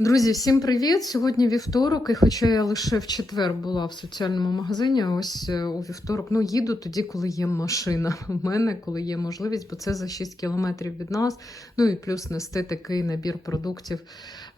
Друзі, всім привіт! Сьогодні вівторок, і хоча я лише в четвер була в соціальному магазині, ось е, у вівторок ну їду тоді, коли є машина. У мене, коли є можливість, бо це за 6 кілометрів від нас. Ну і плюс нести такий набір продуктів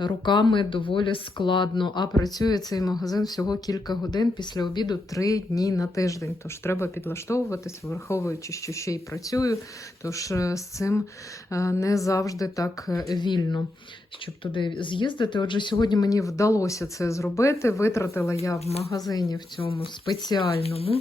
руками доволі складно. А працює цей магазин всього кілька годин після обіду, три дні на тиждень. Тож треба підлаштовуватись, враховуючи, що ще й працюю. Тож е, з цим е, не завжди так е, вільно, щоб туди з'їздити. Отже, сьогодні мені вдалося це зробити. Витратила я в магазині в цьому спеціальному.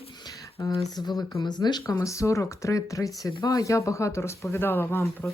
З великими знижками 43,32. Я багато розповідала вам про,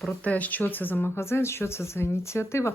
про те, що це за магазин, що це за ініціатива.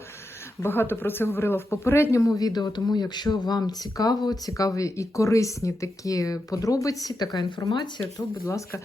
Багато про це говорила в попередньому відео, тому якщо вам цікаво, цікаві і корисні такі подробиці, така інформація, то, будь ласка,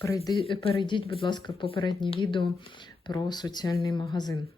перейди- перейдіть, будь ласка, в попереднє відео про соціальний магазин.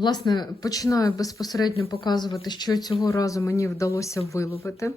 Власне, починаю безпосередньо показувати, що цього разу мені вдалося виловити.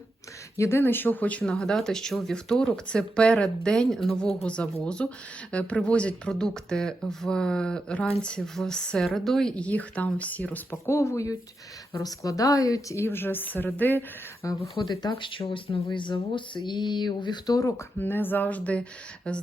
Єдине, що хочу нагадати, що вівторок це переддень нового завозу. Е, Привозять продукти вранці в середу, їх там всі розпаковують, розкладають, і вже з середи е, виходить так, що ось новий завоз. І у вівторок не завжди е,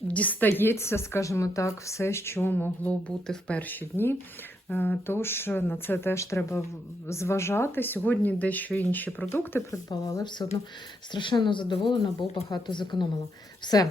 дістається, скажімо так, все, що могло бути в перші дні. Е, Тож на це теж треба зважати. Сьогодні дещо інші продукти придбала, але все одно страшенно задоволена, бо багато зекономила. Все,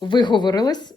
виговорилась.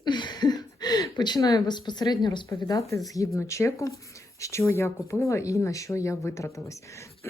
Починаю безпосередньо розповідати згідно чеку, що я купила і на що я витратилась.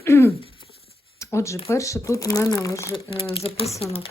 Отже, перше, тут у мене лежи- е, записано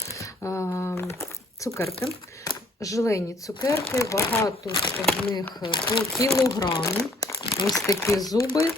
е, цукерки. Желейні цукерки, вага тут в них по кілограму. Ось такі зуби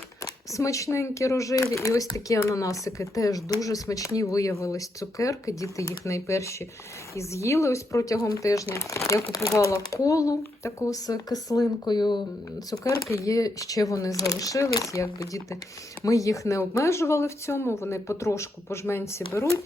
смачненькі рожеві. І ось такі ананасики теж дуже смачні виявились цукерки. Діти їх найперші і з'їли ось протягом тижня. Я купувала колу таку з кислинкою. Цукерки є, ще вони залишились. Якби діти, ми їх не обмежували в цьому, вони потрошку по жменці беруть.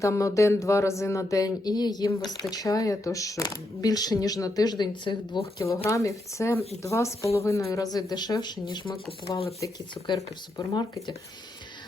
Там один-два рази на день, і їм вистачає тож більше ніж на тиждень цих двох кілограмів. Це два з половиною рази дешевше, ніж ми купували такі цукерки в супермаркеті.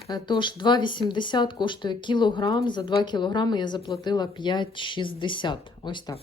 Е, Тож 2,80 коштує кілограм. За 2 кілограми я заплатила 5,60. Ось так.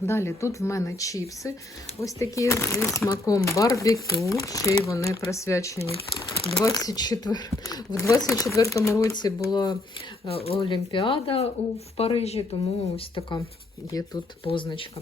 Далі тут в мене чіпси, ось такі зі смаком барбекю. Ще й вони присвячені 24... В 24-му році була е, Олімпіада в Парижі, тому ось така є тут позначка.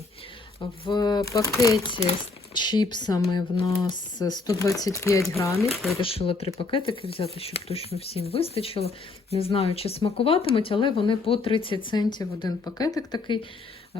В пакеті з чіпсами в нас 125 грамів. Я вирішила три пакетики взяти, щоб точно всім вистачило. Не знаю, чи смакуватимуть, але вони по 30 центів один пакетик такий.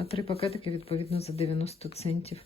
Три пакетики, відповідно, за 90 центів.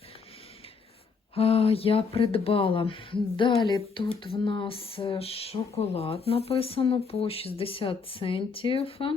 Я придбала. Далі тут в нас е, шоколад написано по 60 центів. Е,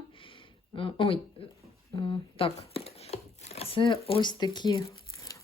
Ой, е, так. Це ось такі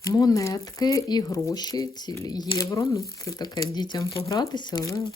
монетки і гроші, цілі євро. Ну, це таке дітям погратися, але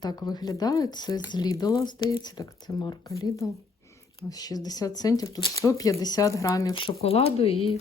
так виглядає. Це з Lidl, здається. Так, це марка Lidl. Ось 60 центів. Тут 150 грамів шоколаду і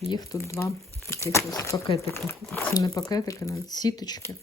їх тут два таких ось пакетики. Це не пакетики, навіть сіточки.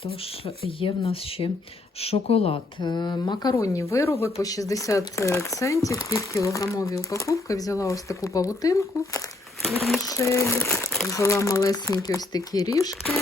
Тож є в нас ще шоколад. Е, Макаронні вироби по 60 центів, півкілограмові упаковки. Взяла ось таку павутинку вермішель, взяла малесенькі ось такі ріжки.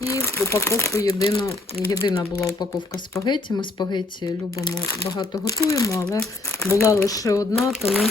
І упаковку єдино, єдина була упаковка спагетті. Ми спагетті любимо, багато готуємо, але була лише одна, тому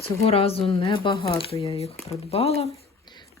цього разу небагато я їх придбала.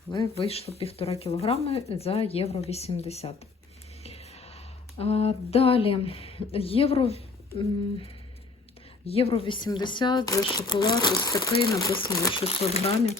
Але вийшло півтора кілограми за євро 80. А, далі євро, євро 80 за шоколад. Ось такий написано 600 грамів.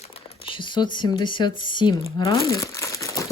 677 грамів.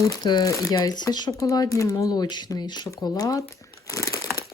Тут е, яйця шоколадні, молочний шоколад.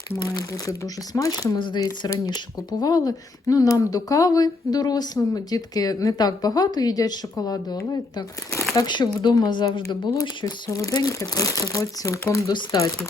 Має бути дуже смачно. Ми, здається, раніше купували. Ну, нам до кави дорослим. Дітки не так багато їдять шоколаду, але так, так щоб вдома завжди було щось солоденьке, то цього цілком достатньо.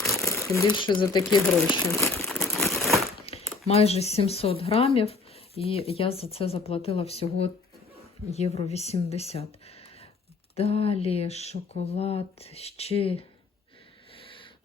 Тим більше за такі гроші. Майже 700 грамів, і я за це заплатила всього євро 80. Далі шоколад ще.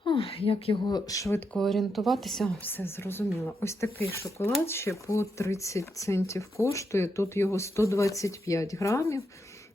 А, як його швидко орієнтуватися, все зрозуміло. Ось такий шоколад ще по 30 центів коштує. Тут його 125 грамів.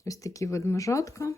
Ось такі ведмежатка.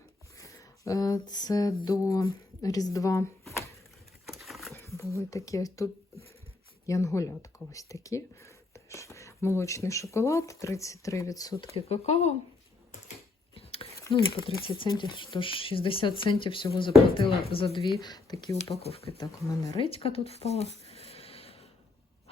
Е, Це до Різдва. Були такі тут янголятка. Ось такі. Теж молочний шоколад, 33% какао. Ну і по 30 центів, тож 60 центів всього заплатила за дві такі упаковки. Так, у мене редька тут впала.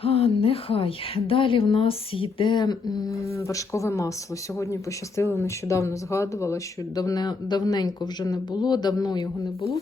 А, нехай. Далі в нас йде вершкове масло. Сьогодні пощастило, нещодавно згадувала, що давне, давненько вже не було, давно його не було.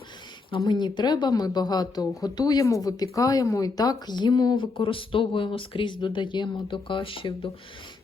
А мені треба, ми багато готуємо, випікаємо і так їмо, використовуємо, скрізь додаємо до кашів, до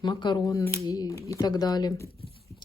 макарон і, і так далі.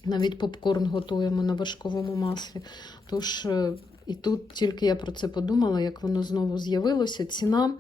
Навіть попкорн готуємо на вершковому маслі. Тож е, і тут тільки я про це подумала, як воно знову з'явилося. Ціна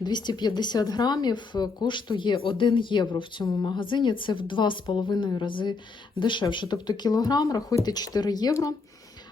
250 грамів е, коштує 1 євро в цьому магазині. Це в 2,5 рази дешевше. Тобто кілограм, рахуйте 4 євро.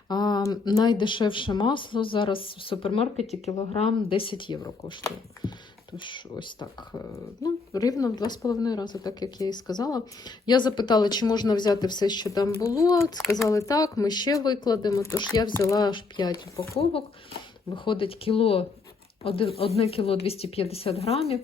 А найдешевше масло зараз в супермаркеті кілограм 10 євро коштує. Тож, ось так. е, Ну, рівно в 2,5 рази, так як я і сказала. Я запитала, чи можна взяти все, що там було. Сказали так, ми ще викладемо. Тож я взяла аж 5 упаковок. Виходить кіло, 1, 1 кіло 250 грамів.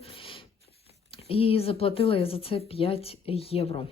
І заплатила я за це 5 євро.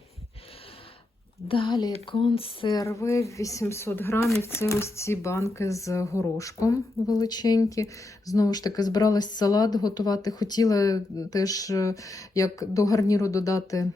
Далі консерви 800 грамів. Це ось ці банки з горошком величенькі. Знову ж таки, збиралась салат готувати. Хотіла теж е, як до гарніру додати е,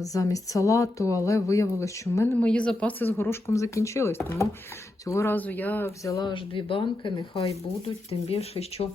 замість салату, але виявилося, що в мене мої запаси з горошком закінчились. Тому цього разу я взяла аж дві банки, нехай будуть, тим більше, що. е,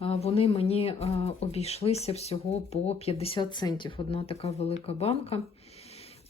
Вони мені обійшлися всього по 50 центів. Одна така велика банка.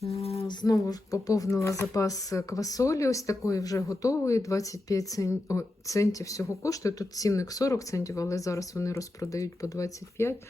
Е, Знову ж поповнила запас квасолі, ось такої вже готової. 25 цен- о, центів всього коштує. Тут цінник 40 центів, але зараз вони розпродають по 25.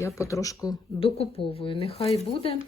Я потрошку докуповую. Нехай буде.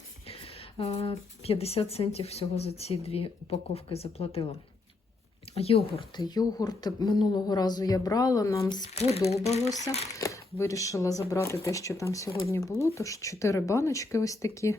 Е, 50 центів всього за ці дві упаковки заплатила. Йогурт. Йогурт минулого разу я брала, нам сподобалося. Вирішила забрати те, що там сьогодні було. Тож 4 баночки ось такі.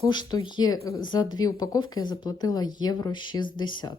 Коштує е, за дві упаковки я заплатила євро 60.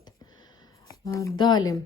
А, Далі,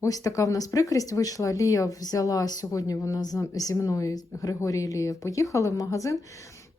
ось така в нас прикрість вийшла. Лія взяла сьогодні, вона зі мною, Григорій Лія, поїхали в магазин.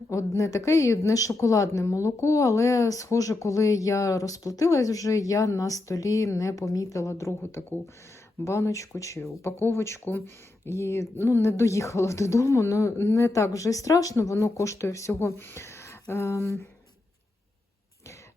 Одне таке і одне шоколадне молоко, але, схоже, коли я розплатилась вже, я на столі не помітила другу таку баночку чи упаковочку. І ну, не доїхала додому. Ну, не так вже страшно, воно коштує всього. Ем,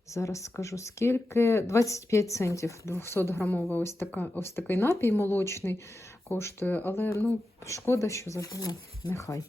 зараз скажу скільки. 25 центів 200 грамова ось, така, ось такий напій молочний коштує. Але ну, шкода, що забула. Нехай.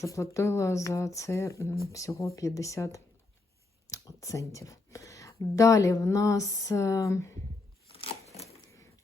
Заплатила за це всього 50 центів. Далі в нас е,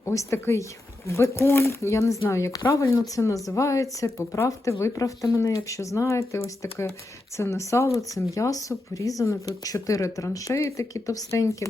ось такий бекон. Я не знаю, як правильно це називається. Поправте, виправте мене, якщо знаєте. Ось таке це не сало, це м'ясо порізане. Тут чотири траншеї такі товстенькі.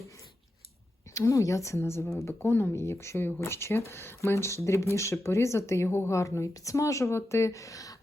Ну, я це називаю беконом, і якщо його ще менш дрібніше порізати, його гарно і підсмажувати,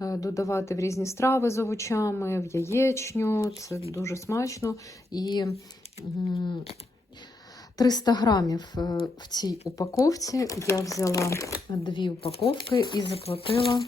е, додавати в різні страви з овочами, в яєчню. Це дуже смачно. І 300 грамів е, в цій упаковці. Я взяла дві упаковки і заплатила,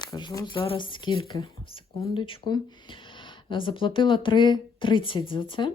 скажу зараз скільки, секундочку. Е, Заплатила 3,30 за це.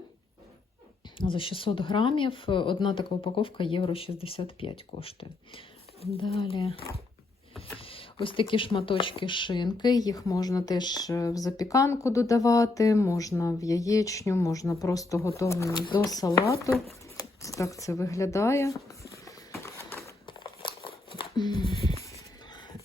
За 600 грамів. Е, Одна така упаковка євро 65 коштує. Далі. Ось такі шматочки шинки. Їх можна теж е, в запіканку додавати, можна в яєчню, можна просто готовими до салату. Ось так це виглядає.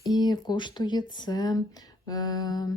І коштує це е,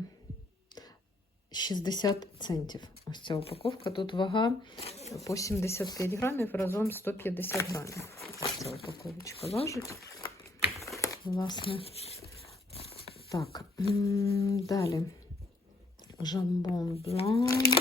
60 центів. Ось ця упаковка. Тут вага по 75 грамів, разом 150 грамів. Ось ця упаковочка важить. Власне. Так, далі. Жамбон блан.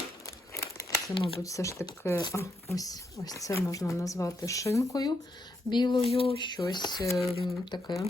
Це, мабуть, все ж таки, а, ось, ось це можна назвати шинкою білою, щось е, таке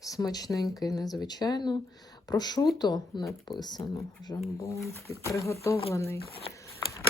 смачненьке незвичайно. Прошуто написано. Жамбон. Приготовлений,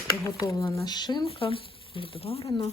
приготовлена шинка, відварена.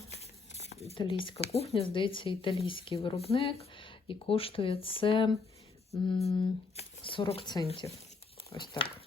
Італійська кухня, здається, італійський виробник. І коштує це 40 центів. Ось так.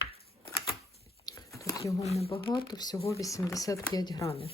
Тут його небагато, всього 85 грамів.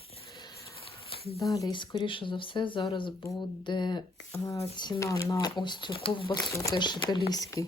Далі, і скоріше за все, зараз буде е, ціна на ось цю ковбасу, теж італійський.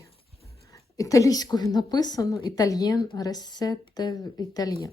Італійською написано Італьєн, ресете італьєн.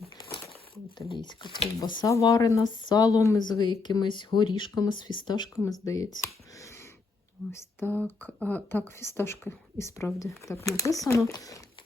Італійська ковбаса варена з салом, з якимись горішками, з фісташками, здається. Ось так. А, так, фісташки, і справді так написано.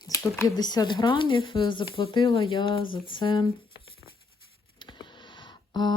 150 грамів. е, Заплатила я за це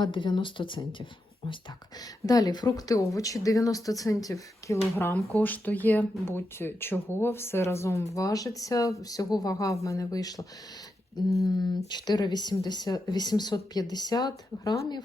90 центів. Ось так. Далі фрукти, овочі 90 центів кілограм коштує будь-чого, все разом важиться. Всього вага в мене вийшла м, 4,80 850 грамів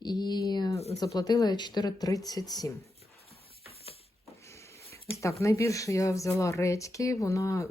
і заплатила я 4,37. Ось так, найбільше я взяла редьки, вона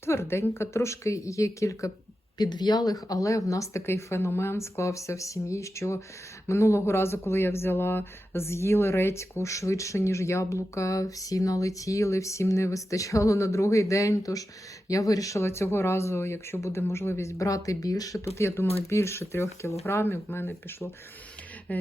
тверденька, трошки є кілька підв'ялих, але в нас такий феномен склався в сім'ї, що минулого разу, коли я взяла, з'їли редьку швидше, ніж яблука, всі налетіли, всім не вистачало на другий день. Тож я вирішила цього разу, якщо буде можливість, брати більше. Тут, я думаю, більше трьох кілограмів в мене пішло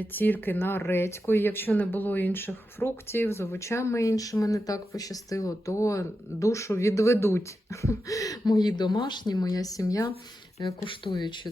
тільки на редьку. І якщо не було інших фруктів, з овочами іншими не так пощастило, то душу відведуть мої домашні, моя сім'я, е, куштуючи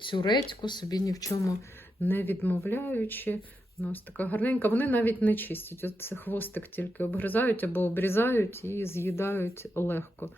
цю редьку, собі ні в чому не відмовляючи. Вона ось така гарненька. Вони навіть не чистять. От це хвостик тільки обгризають або обрізають і з'їдають легко.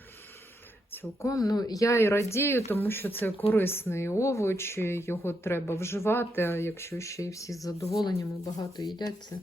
Цілком. Ну, я і радію, тому що це корисний овоч, його треба вживати. А якщо ще й всі з задоволенням і багато їдять, це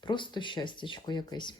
просто щастячко якесь.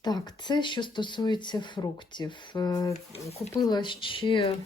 Так, це що стосується фруктів. Е, Купила ще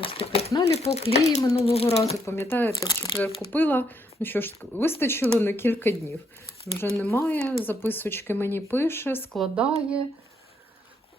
ось таких наліпок, лії минулого разу, пам'ятаєте, в четвер купила. Ну що ж, вистачило на кілька днів. Вже немає. Записочки мені пише, складає,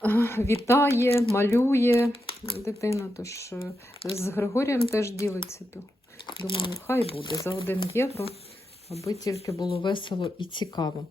вітає, малює дитина. Тож е, з Григорієм теж ділиться. Думаю, хай буде за 1 євро, аби тільки було весело і цікаво.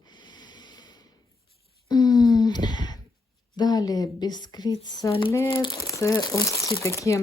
Далі бісквіт сале. Це ось ці такі,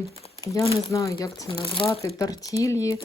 я не знаю, як це назвати, тартільї, е,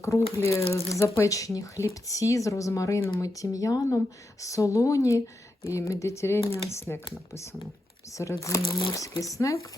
круглі запечені хлібці з розмарином і тім'яном, солоні і Mediterranean снек написано. Середземноморський снек.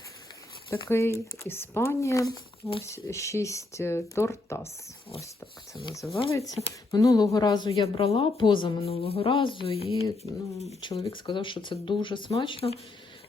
Такий Іспанія. Ось 6 тортас. Ось так це називається. Минулого разу я брала, поза минулого разу, і ну, чоловік сказав, що це дуже смачно.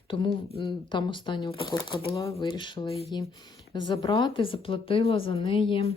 Тому там остання упаковка була, вирішила її забрати, заплатила за неї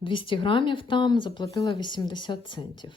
200 грамів там, заплатила 80 центів.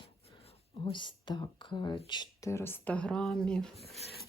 Ось так, е, 400 грамів.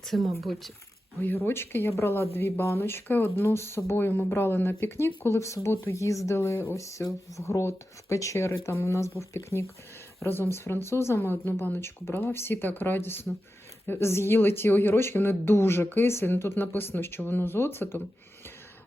Це, мабуть, огірочки. Я брала дві баночки. Одну з собою ми брали на пікнік, коли в суботу їздили ось в грот, в печери. Там у нас був пікнік разом з французами. Одну баночку брала. Всі так радісно з'їли ті огірочки. Вони дуже кислі. Ну, тут написано, що воно з оцетом.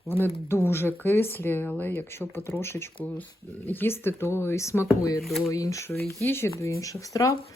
Вони дуже кислі, але якщо потрошечку їсти, то і смакує до іншої їжі, до інших страв.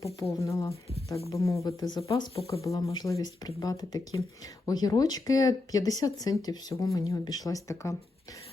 Поповнила, так би мовити, запас, поки була можливість придбати такі огірочки. 50 центів всього мені обійшлась така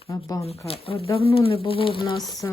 банка. Давно не було в нас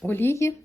олії.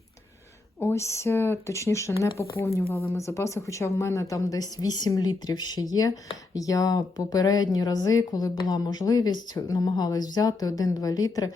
Ось, е, точніше, не поповнювали ми запаси, хоча в мене там десь 8 літрів ще є. Я попередні рази, коли була можливість, намагалась взяти 1-2 літри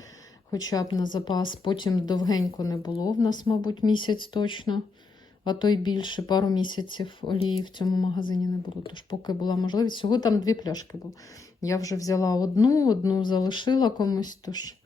хоча б на запас. Потім довгенько не було в нас, мабуть, місяць точно, а то й більше, пару місяців олії в цьому магазині не було. Тож, поки була можливість, всього там дві пляшки було. Я вже взяла одну, одну залишила комусь. Тож.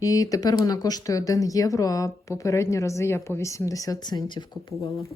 І тепер вона коштує 1 євро, а попередні рази я по 80 центів купувала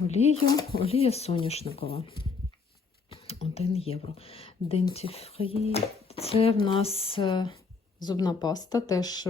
олію. Олія соняшникова. 1 євро. Dentifrice. Це в нас е, зубна паста. Теж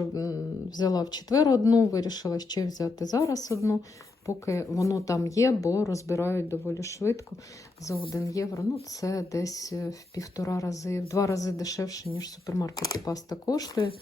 взяла в четвер одну, вирішила ще взяти зараз одну, поки воно там є, бо розбирають доволі швидко за 1 євро. Ну, це десь е, в півтора рази, в два рази дешевше, ніж в супермаркеті паста коштує.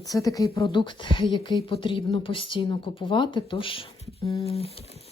Це такий продукт, який потрібно постійно купувати, тож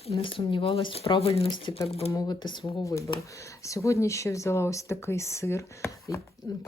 не сумнівалась в правильності, так би мовити, свого вибору. Сьогодні ще взяла ось такий сир.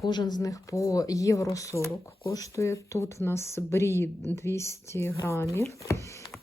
Кожен з них по євро 40 коштує. Тут в нас брі 200 грамів.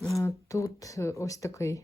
Е, Тут ось такий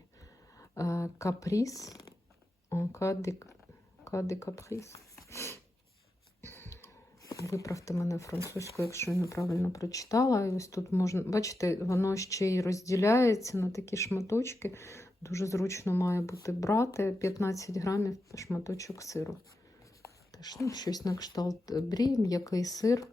е, капріс. Кади капріс. Виправте мене французькою, якщо я неправильно прочитала. І ось тут можна, бачите, воно ще й розділяється на такі шматочки. Дуже зручно має бути брати 15 грамів шматочок сиру. Теж ну, щось на кшталт брі, м'який сир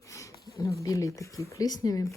в білій такій плісняві.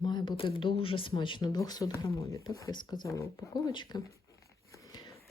Має бути дуже смачно. 200 грамові, так я сказала, упаковочки.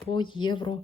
По євро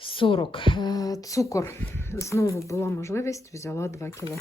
40. Е, Цукор. Знову була можливість, взяла 2 кг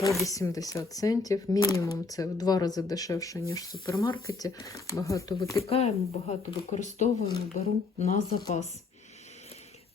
по 80 центів. Мінімум це в два рази дешевше, ніж в супермаркеті. Багато випікаємо, багато використовуємо, беру на запас.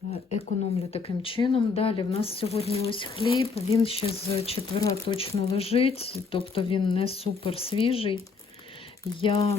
Е, Економлю таким чином. Далі в нас сьогодні ось хліб, він ще з четверга точно лежить, тобто він не супер свіжий. Я,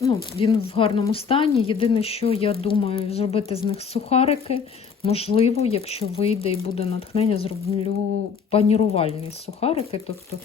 ну, він в гарному стані. Єдине, що я думаю, зробити з них сухарики. Можливо, якщо вийде і буде натхнення, зроблю панірувальні сухарики, тобто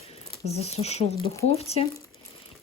засушу в духовці,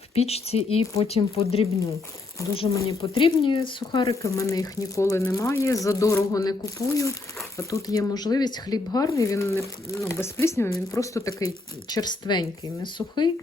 в пічці і потім подрібню. Дуже мені потрібні сухарики, в мене їх ніколи немає. Задорого не купую. А тут є можливість. Хліб гарний, він не ну, без він просто такий черственький, не сухий,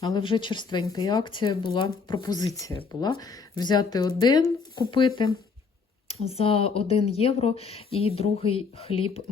але вже черственька. І акція була, пропозиція була взяти один, купити за 1 євро, і другий хліб.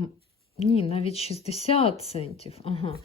Ні, навіть 60 центів. Ага.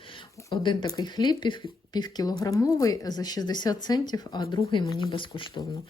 Один такий хліб пів, півкілограмовий за 60 центів, а другий мені безкоштовно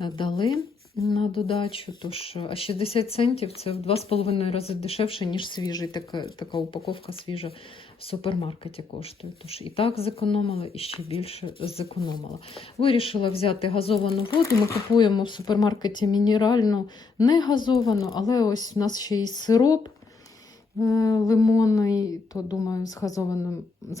е, дали на додачу. Тож, е, а 60 центів це в 2,5 рази дешевше, ніж свіжий. Така, така упаковка свіжа в супермаркеті коштує. Тож і так зекономила, і ще більше зекономила. Вирішила взяти газовану воду. Ми купуємо в супермаркеті мінеральну, не газовану, але ось в нас ще й сироп е, лимонний, то думаю, з, газованим, з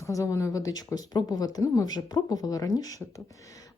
газованою водичкою спробувати. Ну, ми вже пробували раніше, то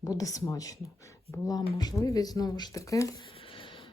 буде смачно. Була можливість знову ж таки е,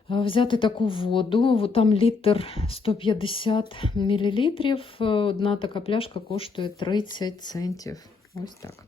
взяти таку воду. Там літр 150 мл. Одна така пляшка коштує 30 центів. Ось так.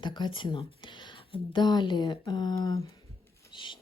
Така ціна. Далі е,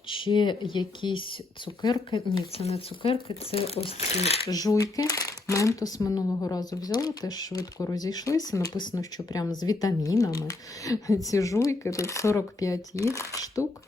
ще якісь цукерки. Ні, це не цукерки, це ось ці жуйки. Ментос минулого разу взяла, теж швидко розійшлися. Написано, що прямо з вітамінами. Ці жуйки, тут 45 їх штук.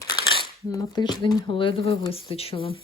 На тиждень ледве вистачило.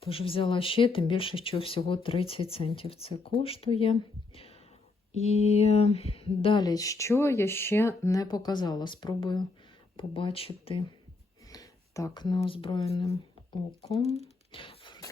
Тож взяла ще, тим більше, що всього 30 центів це коштує. І далі, що я ще не показала, спробую побачити так, неозброєним оком.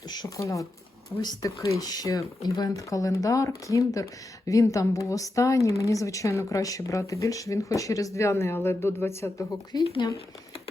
Шоколад. Ось такий ще івент-календар, кіндер. Він там був останній. Мені, звичайно, краще брати більше. Він хоч і різдвяний, але до 20 квітня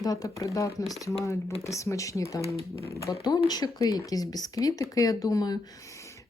дата придатності мають бути смачні там батончики, якісь бісквітики, я думаю.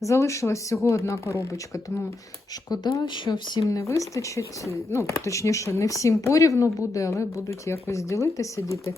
Залишилась всього одна коробочка, тому шкода, що всім не вистачить. Ну, точніше, не всім порівну буде, але будуть якось ділитися діти.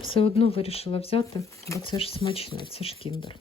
Все одно вирішила взяти, бо це ж смачне, це ж кіндер.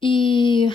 І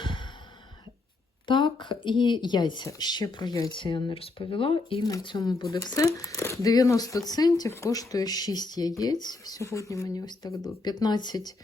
так, і яйця. Ще про яйця я не розповіла. І на цьому буде все. 90 центів коштує 6 яєць. Сьогодні мені ось так до 15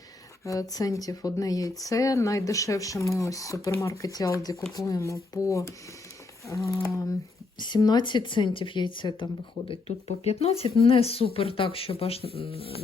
е, центів одне яйце. Найдешевше ми ось в супермаркеті Aldi купуємо по е, 17 центів яйце там виходить. Тут по 15. Не супер так, щоб аж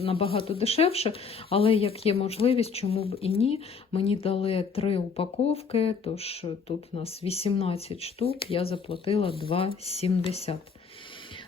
набагато дешевше, але як є можливість, чому б і ні. Мені дали три упаковки, тож тут у нас 18 штук, я заплатила 2,70.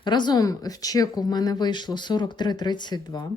Разом в чеку в мене вийшло 43,32.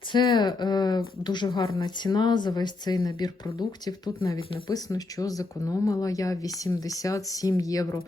Це е, дуже гарна ціна за весь цей набір продуктів. Тут навіть написано, що зекономила я 87 євро.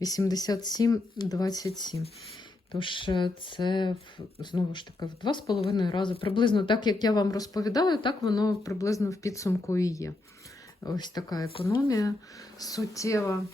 87,27. Тож е, це знову ж таки в два з половиною рази. Приблизно так, як я вам розповідаю, так воно приблизно в підсумку і є. Ось така економія суттєва.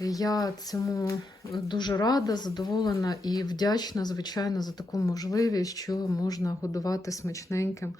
Я цьому дуже рада, задоволена і вдячна, звичайно, за таку можливість, що можна годувати смачненьким.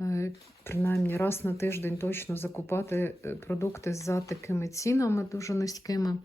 е, Принаймні раз на тиждень точно закупати е, продукти за такими цінами дуже низькими.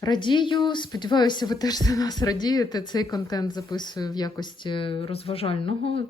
Радію, сподіваюся, ви теж за нас радієте. Цей контент записую в якості розважального.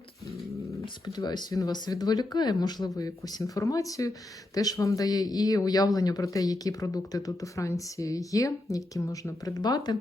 Сподіваюся, він вас відволікає, можливо, якусь інформацію теж вам дає і уявлення про те, які продукти тут у Франції є, які можна придбати.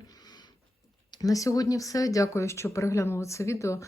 На сьогодні все. Дякую, що переглянули це відео.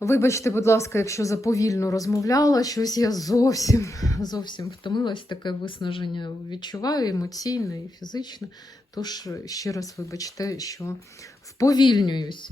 Вибачте, будь ласка, якщо заповільно розмовляла, щось я зовсім зовсім втомилась, таке виснаження відчуваю емоційне і фізичне. Тож ще раз вибачте, що вповільнююсь.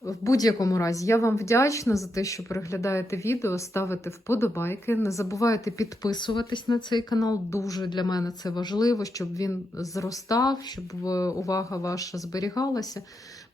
В будь-якому разі, я вам вдячна за те, що переглядаєте відео, ставите вподобайки. Не забувайте підписуватись на цей канал. Дуже для мене це важливо, щоб він зростав, щоб е, увага ваша зберігалася,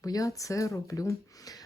бо я це роблю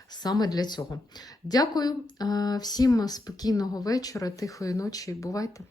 саме для цього. Дякую е, всім спокійного вечора, тихої ночі. Бувайте!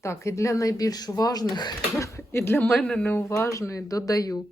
Так, і для найбільш уважних, і для мене неуважної додаю.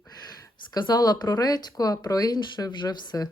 Сказала про редьку, а про інше вже все.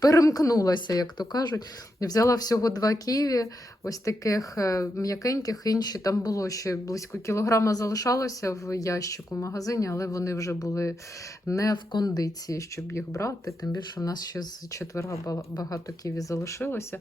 Перемкнулася, як то кажуть. Взяла всього два ківі, ось таких е, м'якеньких, інші там було ще близько кілограма залишалося в ящику в магазині, але вони вже були не в кондиції, щоб їх брати. Тим більше в нас ще з четверга багато ківі залишилося.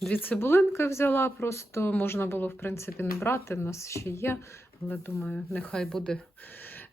Дві цибулинки взяла, просто можна було, в принципі, не брати. В нас ще є, але думаю, нехай буде.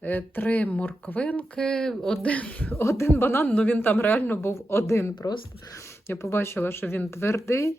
Е, Три морквинки, один, один банан, ну він там реально був один просто. Я побачила, що він твердий.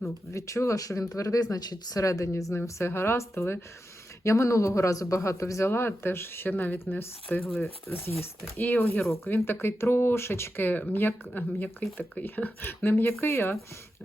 Ну, відчула, що він твердий, значить, всередині з ним все гаразд. Але я минулого разу багато взяла, теж ще навіть не встигли з'їсти. І огірок. Він такий трошечки м'як... м'який такий, не м'який, а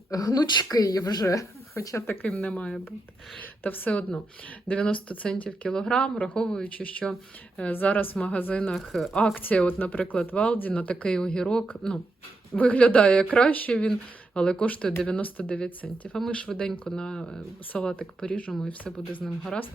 гнучкий вже. Хоча таким не має бути. Та все одно 90 центів кілограм, враховуючи, що е, зараз в магазинах акція, от, наприклад, в Алді на такий огірок, ну, виглядає краще він, але коштує 99 центів. А ми швиденько на е, салатик поріжемо і все буде з ним гаразд.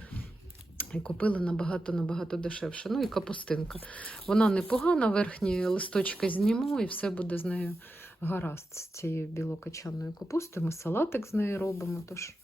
І купили набагато-набагато дешевше. Ну і капустинка. Вона непогана, верхні листочки зніму, і все буде з нею гаразд з цією білокачаною капустою. Ми салатик з нею робимо. Тож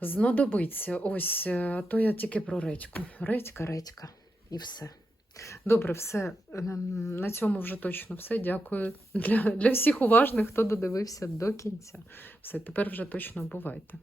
знадобиться. Ось, е, а то я тільки про редьку. Редька, редька і все. Добре, все. Е, На цьому вже точно все. Дякую для, для всіх уважних, хто додивився до кінця. Все, тепер вже точно бувайте.